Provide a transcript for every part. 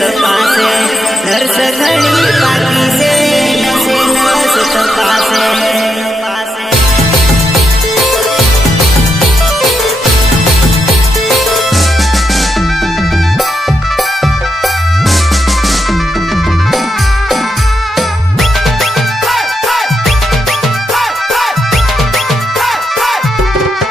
तपासे दर्श घड़ी पाकी से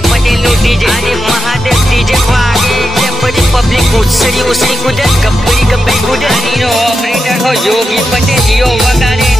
पटेलो डीजे अरे महादेव डीजे वागे बड़ी पब्लिक कुछ उसरी उसरी कुदर गब्बरी गब्बरी कुदर हीरो ऑपरेटर हो योगी पटेल यो वगारे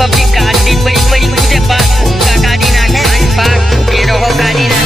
पब्लिक બધી बड़ी बड़ी પડી પડી કુદે પાક કાઢી નાખે પાક કેરો હો કાઢી નાખે